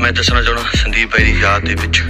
ਮੈਂ ਦੱਸਣਾ ਚਾਹਣਾ ਸੰਦੀਪ ਬਾਈ ਦੀ ਯਾਦ ਦੇ ਵਿੱਚ,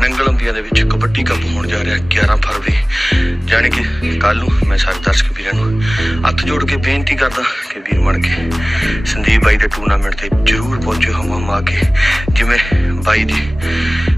ਨੰਗਲ ਅੰਬੀਆਂ ਦੇ ਵਿੱਚ ਕਬੱਡੀ ਕੱਪ ਹੋਣ ਜਾ ਰਿਹਾ 11 ਫਰਵਰੀ। ਜਾਣੀ ਕਿ ਕੱਲ ਨੂੰ ਮੈਂ ਸਾਰੇ ਦਰਸ਼ਕ ਵੀਰਾਂ ਨੂੰ ਹੱਥ ਜੋੜ ਕੇ ਬੇਨਤੀ ਕਰਦਾ ਕਿ ਵੀਰ ਬਣ ਕੇ ਸੰਦੀਪ ਬਾਈ ਦੇ ਟੂਰਨਾਮੈਂਟ ਤੇ ਜ਼ਰੂਰ ਪਹੁੰਚੋ ਹਮ ਆ ਕੇ। ਜਿਵੇਂ ਬਾਈ ਦੀ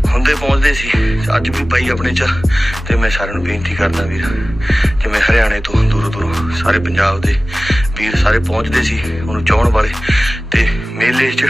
ਹੁੰਦੇ ਪਹੁੰਚਦੇ ਸੀ, ਅੱਜ ਵੀ ਬਾਈ ਆਪਣੇ ਚ ਆ, ਤੇ ਮੈਂ ਸਾਰਿਆਂ ਨੂੰ ਬੇਨਤੀ ਕਰਦਾ ਵੀਰ ਜਿਵੇਂ ਹਰਿਆਣੇ ਤੋਂ ਦੂਰੋਂ ਦੂਰੋਂ ਸਾਰੇ ਪੰਜਾਬ ਦੇ ਵੀਰ ਸਾਰੇ ਪਹੁੰਚਦੇ ਸੀ, ਉਹਨੂੰ ਚਾਹਣ ਵਾਲੇ ਮੇਲੇ 'ਚ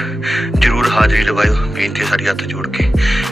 ਜ਼ਰੂਰ ਹਾਜ਼ਰੀ ਲਵਾਇਓ। ਬੇਨਤੀ ਸਾਡੀ ਹੱਥ ਜੋੜ ਕੇ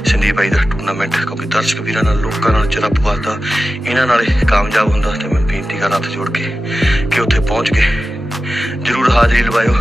ਸੰਦੀਪ ਭਾਈ ਦਾ ਟੂਰਨਾਮੈਂਟ ਕਿਉਂਕਿ ਦਰਸ਼ਕ ਵੀਰਾਂ ਨਾਲ, ਲੋਕਾਂ ਨਾਲ ਚ ਰੱਬ ਵਾਸਤਾ ਇਹਨਾਂ ਨਾਲ ਕਾਮਯਾਬ ਹੁੰਦਾ ਤੇ ਮੈਂ ਬੇਨਤੀ ਕਰਦਾ ਹੱਥ ਜੋੜ ਕੇ ਕਿ ਉੱਥੇ ਪਹੁੰਚ ਕੇ ਜ਼ਰੂਰ ਹਾਜ਼ਰੀ ਲਵਾਇਓ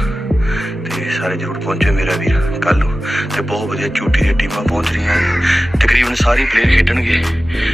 ਤੇ ਸਾਰੇ ਜ਼ਰੂਰ ਪਹੁੰਚੇ ਮੇਰਾ ਵੀਰ ਕੱਲ ਨੂੰ ਤੇ ਬਹੁਤ ਵਧੀਆ ਚੋਟੀ ਦੀਆਂ ਟੀਮਾਂ ਪਹੁੰਚ ਰਹੀਆਂ ਨੇ। ਤਕਰੀਬਨ ਸਾਰੇ ਪਲੇਅਰ ਖੇਡਣਗੇ।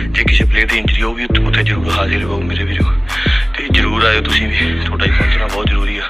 ਜੇ ਕਿਸੇ ਪਲੇਅਰ ਦੀ ਇੰਜਰੀ ਹੋ ਵੀ ਉੱਥੇ ਜ਼ਰੂਰ ਹਾਜ਼ਰੀ ਲਵਾਓ ਮੇਰੇ ਵੀਰੋ। ਆਇਓ ਤੁਸੀਂ ਵੀ। ਤੁਹਾਡਾ ਹੀ ਪਹੁੰਚਣਾ ਬਹੁਤ ਜ਼ਰੂਰੀ ਆ।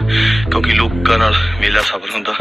ਕਿਉਂਕਿ ਲੋਕਾਂ ਨਾਲ ਮੇਲਾ ਸਫਲ ਹੁੰਦਾ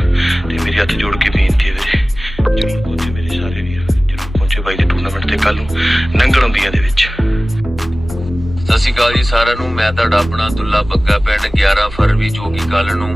ਤੇ ਮੇਰੀ ਹੱਥ ਜੋੜ ਕੇ ਬੇਨਤੀ ਹੈ ਵੀਰੇ, ਜ਼ਰੂਰ ਪਹੁੰਚੋ ਮੇਰੇ ਸਾਰੇ ਵੀਰ। ਜ਼ਰੂਰ ਪਹੁੰਚੋ ਬਾਈ ਦੇ ਟੂਰਨਾਮੈਂਟ ਤੇ ਕੱਲ ਨੂੰ ਨੰਗਲ ਅੰਬੀਆਂ ਦੇ ਵਿੱਚ। ਸਤਿ ਸ਼੍ਰੀ ਅਕਾਲ ਜੀ ਸਾਰਿਆਂ ਨੂੰ। ਮੈਂ ਤੁਹਾਡਾ ਆਪਣਾ ਦੁੱਲਾ ਬੱਗਾ ਪਿੰਡ 11 ਫਰਵਰੀ, ਜੋ ਕਿ ਕੱਲ ਨੂੰ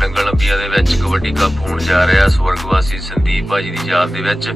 ਨੰਗਲ ਅੰਬੀਆਂ ਦੇ ਵਿੱਚ ਕਬੱਡੀ ਕੱਪ ਹੋਣ ਜਾ ਰਿਹਾ ਸਵਰਗਵਾਸੀ ਸੰਦੀਪ ਬਾਜੀ ਦੀ ਯਾਦ ਦੇ ਵਿੱਚ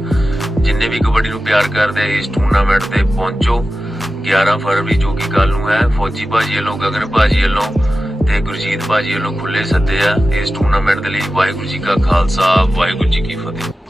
ਜਿੰਨੇ ਵੀ ਕਬੱਡੀ ਨੂੰ ਪਿਆਰ ਕਰਦੇ ਆ, ਇਸ ਟੂਰਨਾਮੈਂਟ ਤੇ ਪਹੁੰਚੋ। 11 ਫਰਵਰੀ ਜੋ ਕਿ ਕੱਲ ਨੂੰ ਹੈ, ਫੌਜੀ ਭਾਜੀ ਵੱਲੋਂ, ਗਗਨ ਭਾਜੀ ਵੱਲੋਂ ਤੇ ਗੁਰਜੀਤ ਭਾਜੀ ਵੱਲੋਂ ਖੁੱਲੇ ਸੱਦੇ ਆ ਇਸ ਟੂਰਨਾਮੈਂਟ ਦੇ ਲਈ ਵਾਹਿਗੁਰੂ ਜੀ ਕਾ ਖਾਲਸਾ, ਵਾਹਿਗੁਰੂ ਜੀ ਕੀ ਫਤਿਹ।